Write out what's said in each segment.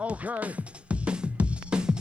Okay.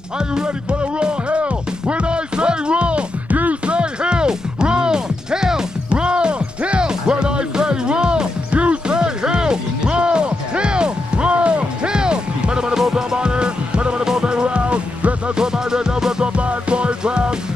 Are you ready for the raw hell? When I say raw, you say hell. Raw, Hell, raw. hell, When I say raw, you say hell. Raw, hell, raw. hell. Better better move the body, better better move it around. Listen to my rhythm with the bad boy crowd. Better better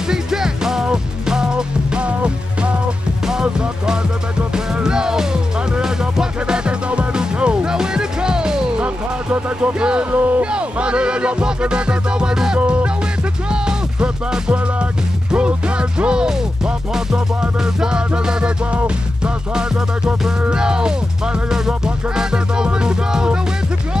and they know where to go. Nowhere to go. Sit back, relax, cruise control. Pump up the vibe and try to let it go. Sometimes they make you feel low. Money in your pocket and And they there's know where nowhere to to go.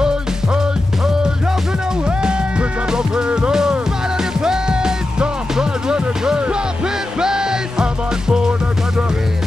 Hey, hey, hey. To no Pick way. up the feeling. Right on your face. Stop, right, renegade. Pumping bass. I'm on board and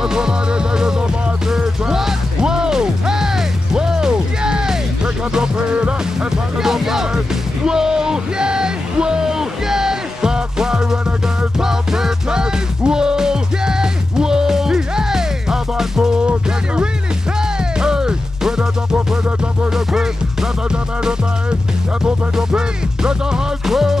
Whoa, Hey. whoa. Yay. Pick up the pillar and find Yo, the yo. place. Whoa, Yay. whoa. Yay. Back fire renegades, it. Whoa, Yay. whoa. Hey. I'm on board. Can you really take? Hey, with the jungle, with a the jungle, you creep. Let the jam and the bass, and move in your feet. Let the heart grow.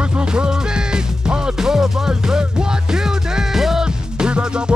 Whistle crew, hardcore bass.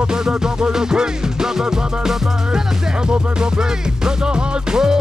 With the jungle, with the you creep. Let the jam and the bass, Tell 'em that. and move in your feet. Let the heart grow.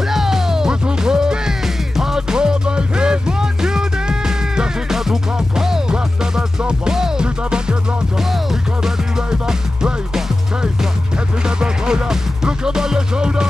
Whistle Beat. hardcore Here's bass. what you need. Jessica to conquer, Whoa. crush them and stop Whoa. Shoot them and get. Whoa. We call any raver, raver, chaser, head to the shoulder. Look over your shoulder.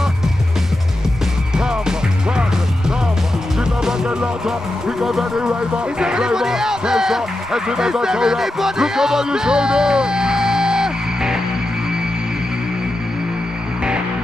Conquer, conquer, conquer. Shoot them and get longer. We call any raver, raver, anybody out there? chaser, head to Is the there shoulder. anybody Look over your shoulder.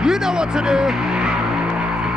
You know what to do.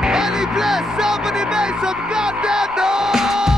Any bless, somebody make some goddamn noise.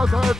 Oh! Hey, it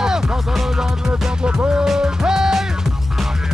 down. Hey!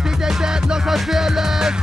DJ Dead, Los Angeles.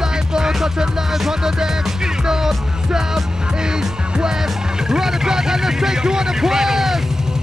Live on, touch and live on the deck. North, south, east, west. Run it back and let's take you on the.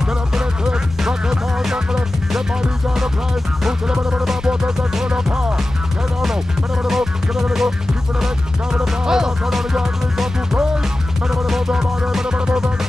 Get up to the turf, rock the town, it up, get bodies on the prize. Move to the bottom of the boat, and turn the power. Get on low, get the boat, get the go, keep it in, down to the power, down on the yard, and it's on to play. Get on the boat, down on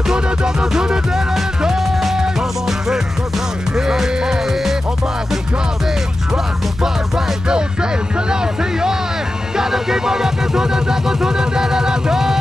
rocking to the double, to the dead of the. Come on, the time. Hey, Come on, Marcus Garvey, rock the blood, right, no say, Selassie, I. Gotta keep on rocking to the double, to the dead of the time.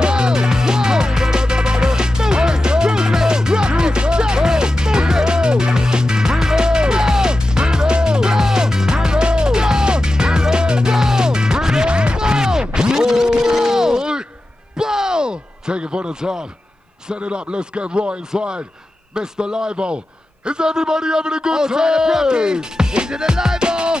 Set it up. Let's get raw inside. Mr. Livo. Is everybody having a good Outside the time? Brocky. He's in the live ball.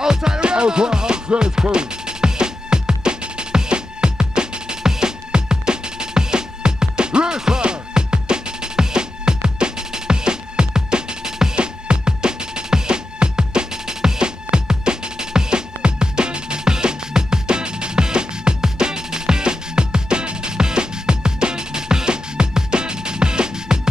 Outside the rubber. wow, upstairs crew. Listen.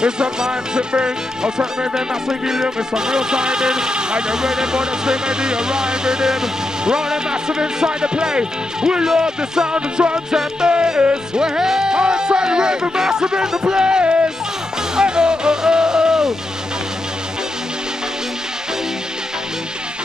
It's a time to a certain rhythm, massive helium, it's some real timing. I get ready for the same and the arrive rhythm. Rolling massive inside the play. We love the sound of drums and bass. We're here! Outside rhythm, massive in the place.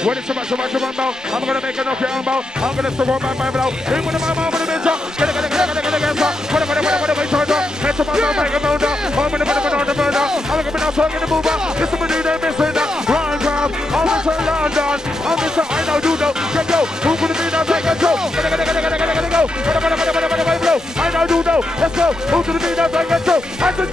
When it's about to match your elbow, I'm gonna make enough your elbow. I'm gonna on my Bible. In with my mouth, with the bitch. Get it, get it, get it, get it, get it, get it. What about it, what about what about it? It's about to make a murder. I'm gonna put it on the murder. I'm gonna be now talking the mover. It's the money they're missing. Run, crowd. I'm Mr. London. I'm Mr. I know you know. Get go. Who could it be now? Take go. Get it, get it, get it, get it, get it, go. Get it, get it, get it, blow. I know you know. Let's go. Who could it be now? Take go. I just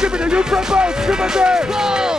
give it to you from both. Give it there.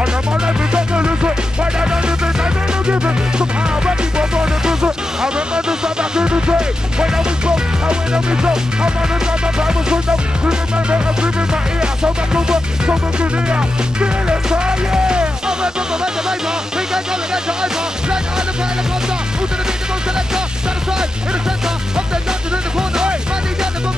And I'm a level to the listen But I don't even it, I don't give it Somehow I keep on going to prison I remember this back in the day When I was broke, and when I was low I'm on the time of I was with them You remember, I'm screaming my ear So back over, so back to the air Feel it, so yeah I'm a brother, I'm a razor We can't go against your eyes Light on the pile of monster Who's gonna be the most selector? Satisfied, in the center Up there, not in the corner Money down the book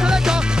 selector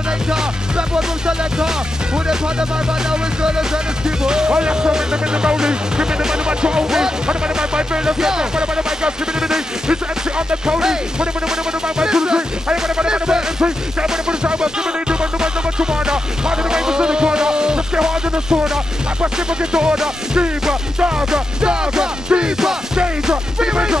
selector, black one room selector. Put it on the vibe and now it's gonna send us people. Oh, yeah, so in the middle of Rowley, give me the money, my Joe the money, my my let's go. On the money, my guys, give me the money. It's MC on the Cody. On the money, money, my my two. I the money, money, my MC. That money, money, give me the money, money, money, money, in the game, in the corner. Let's get hard in the sauna. I bust the order. Deeper, darker, darker, deeper, danger, danger,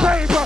paper,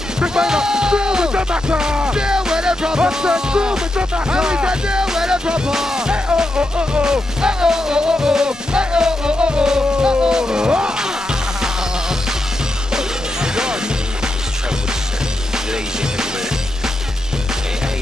the matter proper. I said deal with the And we matter. can deal with it proper. Hey, oh, oh, oh, oh. Hey, oh, oh, oh, oh. Hey, oh, oh, oh, oh. Oh, oh, oh.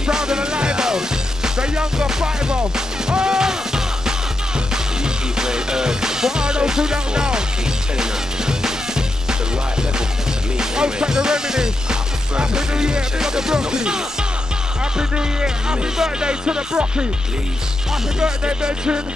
Sound of the live house. The younger five oh. Oh! For all those who don't know, outside the remedy. Happy New Year, big up the broccoli. Happy New Year, happy birthday to the broccoli. Please. Happy birthday, Benson.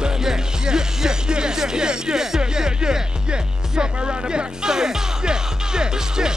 Yeah, yeah, yeah, yeah, yeah, yeah, yeah, yeah, yeah, yeah, yeah. Somewhere around the yeah, backstage. Yeah, yeah, yeah, yeah.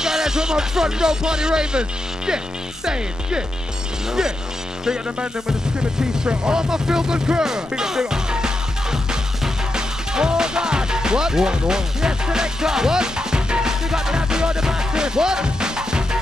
Got that from my front row party ravens. Yeah, staying, yeah, yeah. Big up the man them with the skinny t-shirt All on. my feel good crew. Big up, big up. Oh God. What? Yes, selector. What? You got Nabby on the massive. What?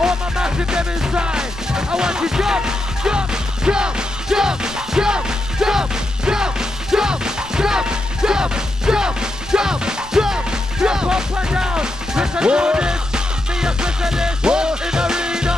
All my massive them inside. I want you jump, jump. Jump, jump, jump, jump, jump, jump, jump, jump, jump, jump, jump, Jump jump. up and down. Listen to this. Be a specialist in arena.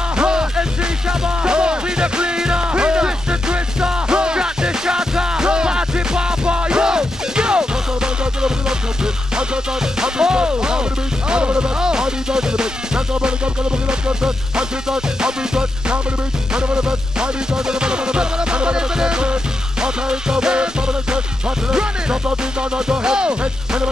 MC Shabba. Be the cleaner.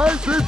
I see.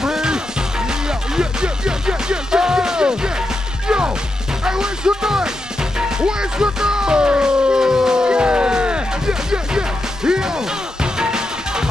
Yeah.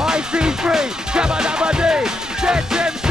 IC3, Jabba Dabba D, Dead MC,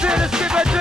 Feel Skipper D,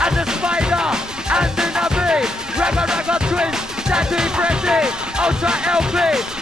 and the Spider, and the Nabi, Ragga Ragga Twins, Daddy Freddy, Ultra LP,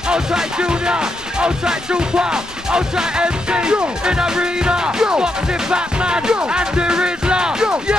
Ultra Junior, Ultra Super, Ultra MC, Yo. in Arena, Yo. Boxing Batman, Yo. and the Riddla, Yo. yo!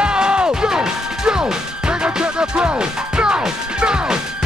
Yo, yo, nigga check the flow. No, no,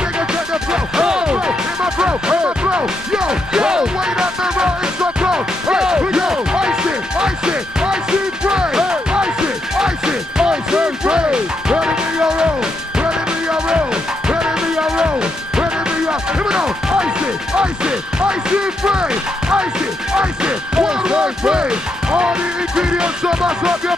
nigga check the flow. Oh. In my flow, in my flow. Yo, yo, wait up the road, it's so cold. Hey, Yo. yo, ice it, ice it, ice it, pray. Ice it, ice it, ice it, pray. Ready be your roll, ready be your roll, ready be your roll, ready be your. Here we go. Ice it, ice it, ice it, pray. Ice it, ice it, one word pray. All the ingredients of us up your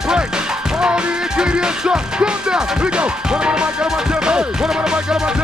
plate. All the ingredients up. Calm down. Here we go. What about the mic? Get on my tempo. What about the mic? Get on my tempo.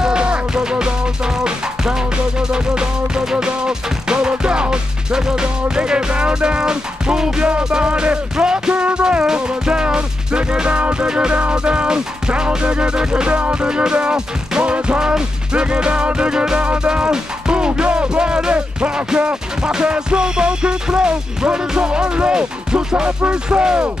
Down, down, move your body, rock and roll, down, dig it down, dig it down, down, down, dig it, dig it down, dig it down, one time, dig it down, dig it down, down, move your body. I can, I can't slow motion flow, running so unlow, two time freestyle.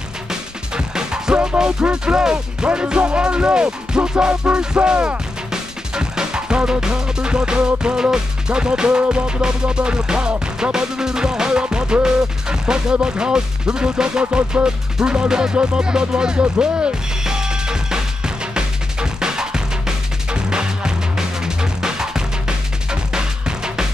Slow motion flow, running so unlow, two time freestyle. Got a tab, we got the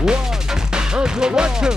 one, two, one, two.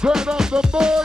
Turn up the moon.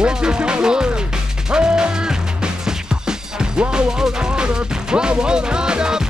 Whoa, whoa, whoa, whoa! Whoa, whoa, whoa, whoa! Whoa, whoa, whoa, whoa! Whoa,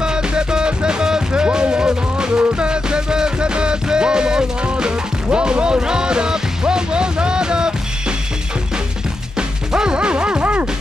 whoa, whoa, whoa! Whoa, whoa, whoa, whoa! Whoa, whoa, whoa, whoa! Whoa, whoa, whoa, whoa! hold on. Wow, hold on.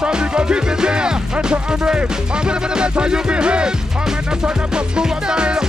sound you gon' keep it there Enter to rave I'm gonna be the better you behave I'm in the sun up for school and die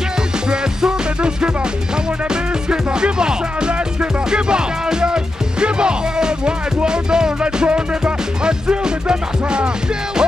There's too many screamer I wanna be a screamer Give up Shout out screamer Give up Give up Worldwide world known like Drone River Until with the matter Yeah,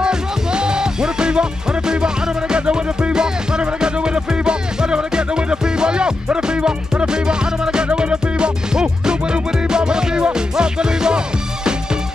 with a fever, with the fever, I don't wanna get there with the fever, I don't wanna get there with the fever, I don't wanna get there with the fever, yo, with a fever, with the fever, I don't wanna get there with the fever, ooh, super duper diva, with the fever, unbeliever.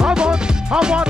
I want, I want,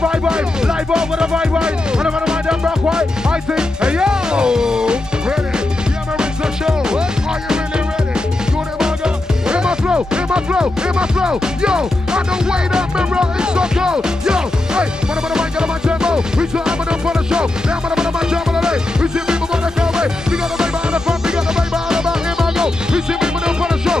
vibe, vibe, live on with a vibe, vibe, I don't wanna mind rock white, I think, hey yo, ready, yeah, it's the show, are you really ready? To Maga, in my flow, in my flow, in my flow, yo, I know way that mirror is so cold, yo, hey, man, man, get on my tempo, we still have enough for the show, now, man, man, man, jump on the day, we see people wanna go away, we got a baby out the front, we got a baby out the back, here I go, we see people do for the show,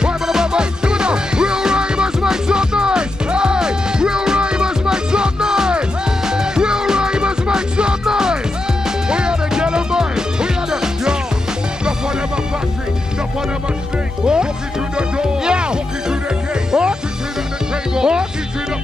man,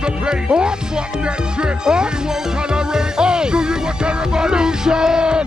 the plate, What? fuck that shit, What? we won't tolerate, Hey. do you want a revolution?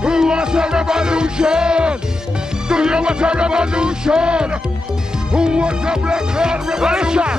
Who wants a revolution? Do you want a revolution? Who wants a black card revolution?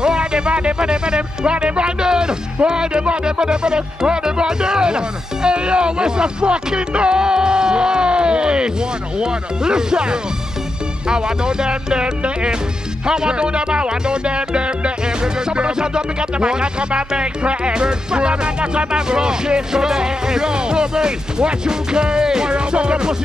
Why the body, body, body, body, body, body, body, body, body, body, body. Hey yo, what's the fucking noise? One, one, two, Listen. two. How I know them, them, them. How I know them, how I know them, them, them. Some of us are jumping up the mic, I come and make friends. But I'm not gonna make bullshit to the end. No, me, what you claim? Suck a pussy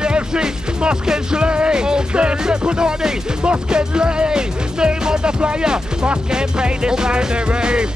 MC, must get slain. Name the Punoni, must get laid. Name on the flyer, must get paid inside the rave.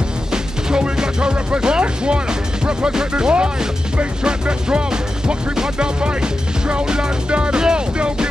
So we got to represent What? this one, represent this What? line, make sure the drum, boxing on the mic, shout London, Yo.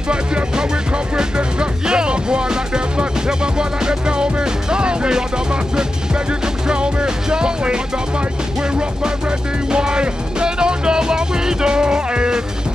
A damn how we covering this stuff. Yo. Never go on like them, man, never go on like them, know me. Me. on the massive, beg you come show me. Show boxing me. on the mic, we're rough and ready, why? They don't know what we doing.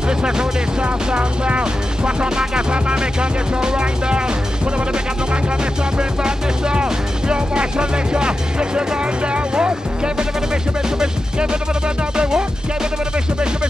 Listen to this sound, sound, sound. What a man gets a man, make a get so right down. Put him on the big up the mic and it's a bit bad this sound. Yo, Marshall Liquor, this is on down. What? Give it a bit of mission, mission, mission. Give it a bit of down, play what? Give it a bit of mission, mission. Give it a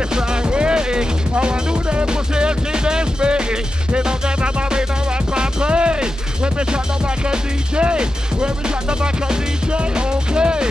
me flying. I want to do them for safety, that's me. They don't get my mommy, no my papa. Let me shut the back a DJ. Let me shut the back a DJ, okay.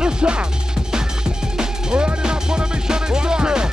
Listen. Riding up on a mission inside.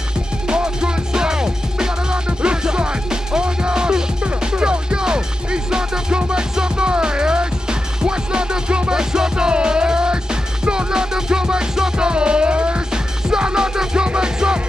All good inside. We got a lot of inside. Oh no. Yo, yo. East London, come make some noise. West London, come make some noise. North London, come make some noise. London, go make some.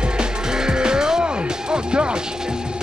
Yeah. Oh gosh.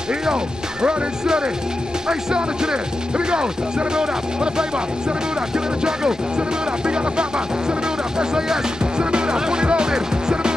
Yo, running steady. Hey, sound engineer. Here we go. Set the build up. For the flavor. Set the build up. Get in the jungle. Set the build up. Big on the fat man. Set the build up. SAS. Set the build up. Fully loaded. Set the up.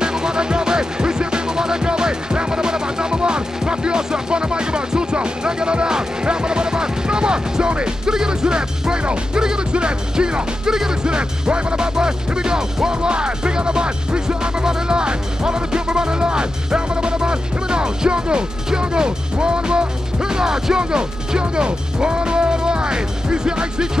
Mafiosa, for the microphone, Tuta, let get it down. Hey, I'm gonna man. No more. Sony, gonna give it to them. Reno, gonna give it to them. Gina, gonna give it to them. Right, the man, boy. Here we go. Worldwide, big on the man. Reach the arm about the line. All of the people about the line. Hey, I'm gonna man. Here we go. Jungle, jungle, more. Here we go. Jungle, jungle, worldwide. Easy IC3.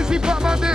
Easy Fatman D.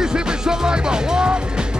Easy Mr. Labor. What?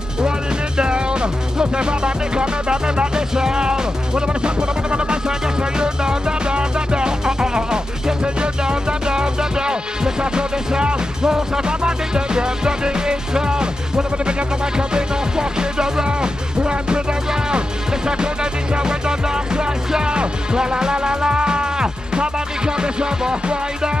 Running it down. Look at I'm about me about this sound. I'm on the top, I'm on the bottom, I get you down, down, down, down, down. Uh, uh, uh, uh. Get to you down, down, down, down, down. Listen to the sound. Most of my dick, they get the in sound. When I'm on the big, I'm like, I'm in a fucking around. Ramping around. Listen to the dick, when the dark side sound. La la la la la. Come on, come is a rough rider,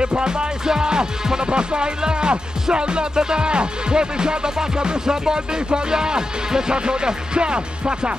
improviser, for the profiler, sound Londoner. We turn the back of this money for ya. Listen to the jar, fatter,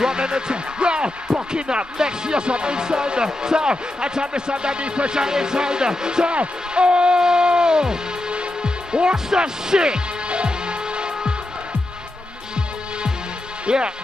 running the two, raw, bucking up next year, some inside the so I tell me some that pressure inside the so oh, what's that shit? Yeah.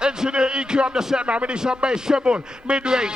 Engineer EQ on the set, man. We need some bass treble, mid-range.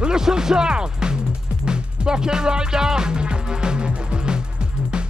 Listen sound. Bucket right now.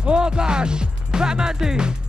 Oh gosh, Fatman D.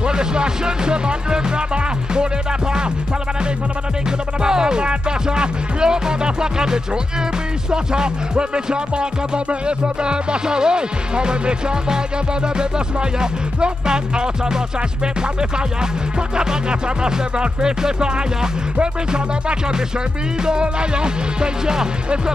Well, it's my sense of under rubber, holding up, follow by the name, follow by the name, follow by the name, butter. You motherfucker, did you hear me stutter? When me turn my government is from my butter, oi. And when me turn my government is from fire, look back out of us, I spit from the fire. Put the back out of and face the fire. When me the back of me, say me no liar. Danger,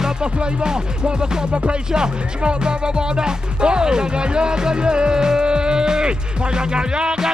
of the flavor, for the proper pressure, smoke marijuana. Oh, yaga, yaga, yaga, yaga,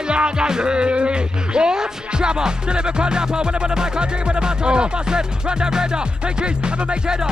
yaga. What? Shabba, deliver call rapper, whenever the mic on D, when the man talk, oh. bust run that radar, make cheese, a make cheddar.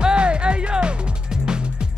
Hey, hey, yo.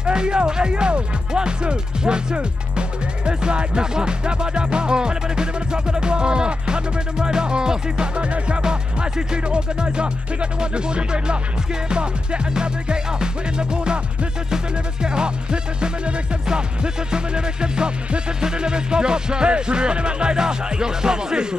Hey, yo, hey, yo. One, two, one, two. It's like dapper, dapper, dapper. Uh, when I'm in the when I'm talking uh, I'm the rhythm rider. Uh, Boxy fat man, no shabba. I see G the organizer. We got the one that called the Riddla. Skipper, jet and navigator. We're in the corner. Listen to the lyrics get hot. Listen to the lyrics them stop. Listen to the lyrics them stop. Listen to the lyrics go up. Hey, when I'm Yo, listen.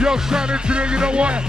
Yo, shout engineer, you know what?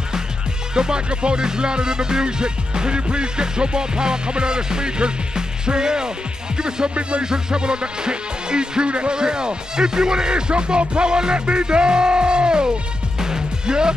The microphone is louder than the music. Can you please get some more power coming out of the speakers? Real. Give me some mid-range and treble on that shit. EQ that For shit. Real. If you want to hear some more power, let me know. Yeah.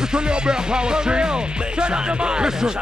It's a little bit of power, For real. Turn up the mic. Listen.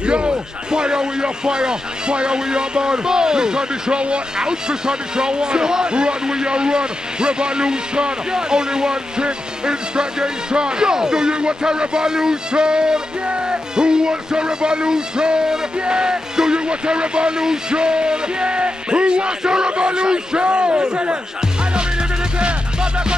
Yo, fire with your fire. Fire with your burn. Listen this your one. Out. Listen this your one. Run with your run. Revolution. Yes. Only one thing. Instigation. Yo. Do you want a revolution? Yeah. Who wants a revolution? Yeah. Do you want a revolution? Yeah. Who wants a revolution? I don't really,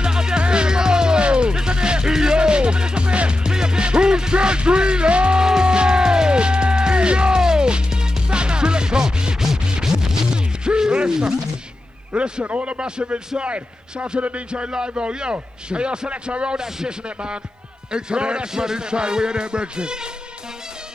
really care. But the color of your hair. Listen. Yo. Listen here. Who said reload? Yo! Listen. Listen, all the massive inside. Sound to the DJ live, oh, yo. Hey, yo, selector, roll that shit in it, man. It's an X-Man inside, where you there, Bridget?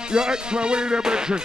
Your X-Man, where you there, Bridget?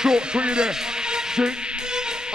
Shorts, where you there? See?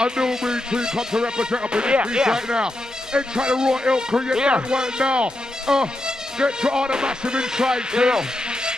A new me team come to represent up in yeah, the yeah. right now. Inside the Raw Ill create yeah. that right now. Uh, Get to all the massive inside. Yeah.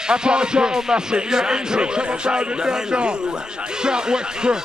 I told you all massive. Yeah, easy. Seven thousand down now. Southwest crew.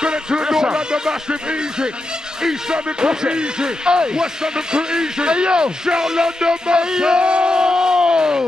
Get it to the door, London massive, easy. East London crew, easy. Hey. West London crew, easy. Hey, yo. South London massive. Hey, yo.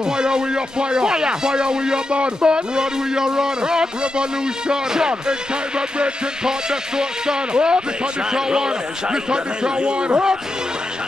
Fire with your fire. Fire. Fire with your man. Man. Run with your run. Run. Revolution. Son. In time of breaking card, that's what son. What? Listen to this one. Listen to this one.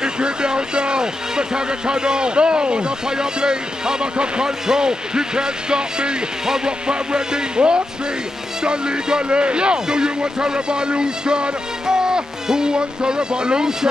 If you're down now, the target I know. No. I'm on a fire blade. I'm out of control. You can't stop me. I'm rock my ready. What? See, the legally. Yo. Do you want a revolution? Ah, who wants a revolution?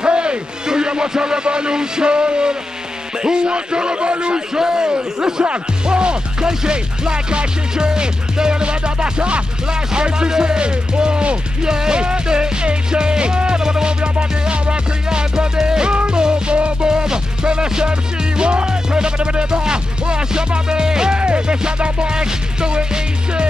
Hey, do you want a revolution? Who wants a revolution? Listen, oh, crazy, like IC3. They only want the butter, like somebody. Oh, yeah, the AJ. Oh, the one who your body, R.I.P. and body. Boom, boom, boom. Finish MC, what? Put them in the bar, watch somebody. Hey, this on the mic, do it easy.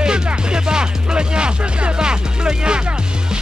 Skipper, blinger, skipper, blinger.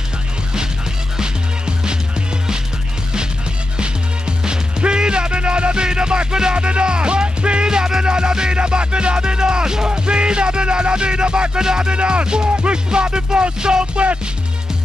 Phenomenon. We're for so much.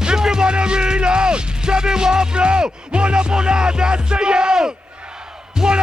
If you wanna reload, me one you. You. Pull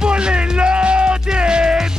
fully loaded.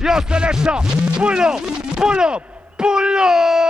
Yo, selector, pull up, pull up, pull up.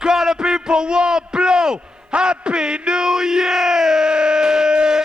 Call the people one blow. Happy New Year!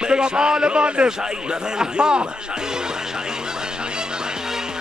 Big up all the bandits.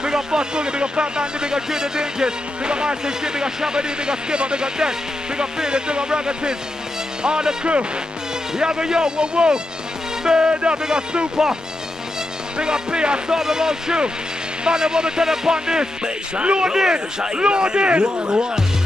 Big up Boss Boogie, big up Fatman D, big up Judah Dinges, big up Martin Shit, big up Shabba big up Skipper, big up Death, big up Felix, big up Ragatis, all the crew. Yaga Yo, whoa, whoa. Big up Super. Big up P, I saw them all shoe. Man, the woman tell them on this. Load in, load in.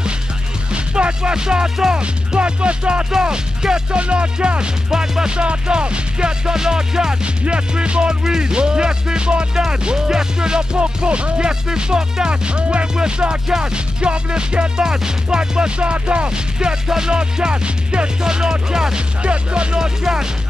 Bad Basata, Bad Basata, get the launcher. Bad Basata, get the launcher. Yes, we born weed. Yes, we born that. Yes, we the pump pump. Yes, we fuck that. When we start cat, junglers get mad. Bad Basata, get the launcher. Get the launcher. Get the launcher.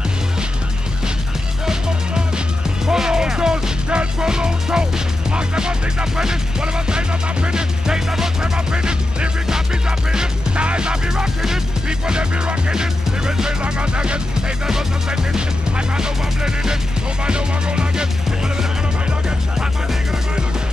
Polosos del Poloso. I never think the finish. What that? They say. Lyrics I be zapping it. Styles I be rocking it. People they be rocking it. Say long as I get. They never say this. I know blending it. Nobody know I'm rolling it. People never gonna ride again. I'm a nigga gonna ride again.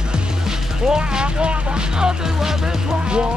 War, war, war, everywhere is war. War.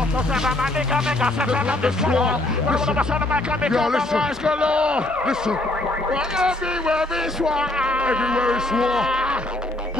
Yo, listen. Listen. Everywhere is war. Everywhere is war.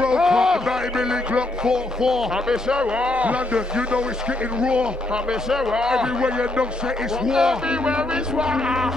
Bro, oh. 90 million Glock 4-4. I miss her war. London, you know it's getting raw. I miss her war. Everywhere you know say it's war. Everywhere is war.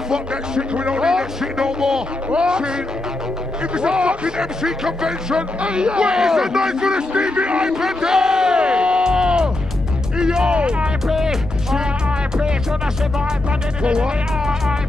Fuck that shit, we don't need that shit no more. What? See, if it's a fucking MC convention, hey, where is the night for the Stevie iPad day? Yo! R.I.P. That's it, iPad in For what?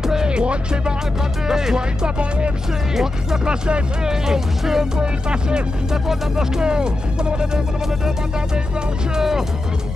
RIP. What? That's right. Double MC. What? Represent E. Oh, shit. Green massive. They've got them the school. What do I want to do? What do I want to do? What do I mean? Well.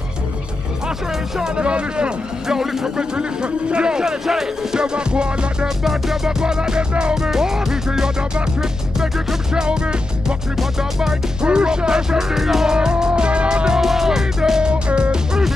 I swear it's the Yo, listen, yo, listen, listen, listen. Tell yo. it, tell it, tell it. Never go on like them bad, never go on like them know me. What? On the massive, make you come show me. Fuck him on the mic, we Who rock says the we ready know? one. They know what we know is. Eh?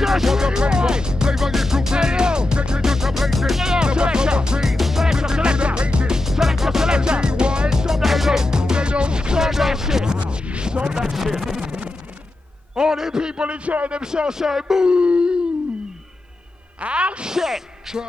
Says the we flavor, know? flavor get too Hey, clean. yo. Take it to the places, Hey, yo, never selector. Selector, selector. Selector, shit. they don't.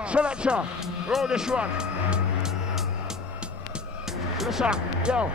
Selector, roll this one. Listen, yo.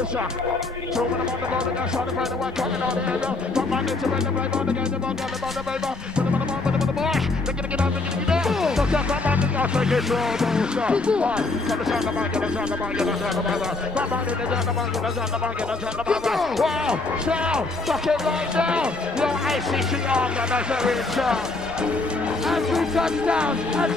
Listen, two when I'm on the board and trying to find the one coming on the area. Put my name to the blame on the game, the ball, the ball, the baby. Put them on the ball, put them on the ball. Look at it, get up, look at it, get up. Look up, come on, I'll take it slow, don't stop. One, come to sound the mic, get us on the mic, get us on the mic. Come on, get us on the mic, get us on the mic, get us on the mic. Wow, sound, fuck it right now. Your ICC organizer in town. As we touch down, as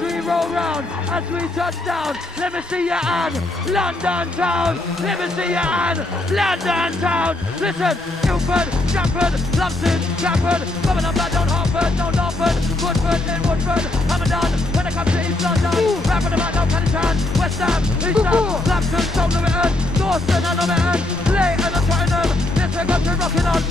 we roll round, as we touch down, let me see your hand, London town, let me see your hand, London town. Listen, Ilford, Trafford, London, Trafford, coming up down Harford, down Norfolk, Woodford, in Woodford, Hamadan, when it comes to East London, rapping about down Canning Town, West Ham, East Ham, Lampton, South Limited, Dawson and Limited, Leyton and Tottenham, this we got to rocking on,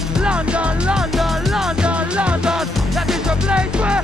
London, London, London, London, that is the place where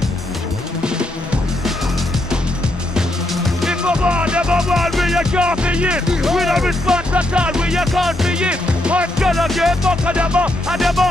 A man never want we a can't be in We don't respond at all, we a can't be in I'm gonna get back and never, and never.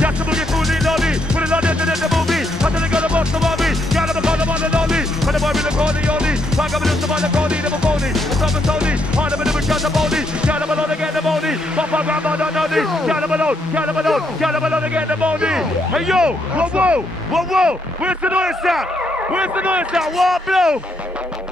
Just to boogie fool in lolly. Put it on the internet, the movie. Until they got a box of mommy Got them call them on the lolly. When the boy with the corny only Fuck up with the man, the corny, the corny The top is only On them in the shot the body Got them alone again, the money Papa grandma don't know this. Got them alone, got them alone. Got them alone again, the money Hey yo, whoa whoa, whoa whoa. Where's the noise at? Where's the noise at? One blow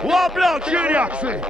one blow, Junior. I see.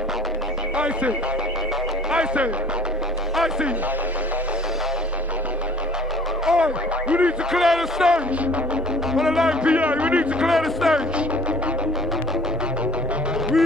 I see. I see. I see. Oh, we need to clear the stage. For the 9 p.m., we need to clear the stage. We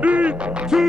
need to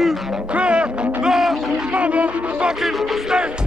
clear the motherfucking stage.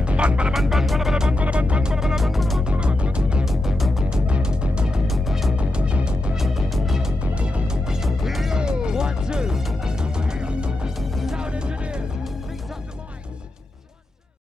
One, two.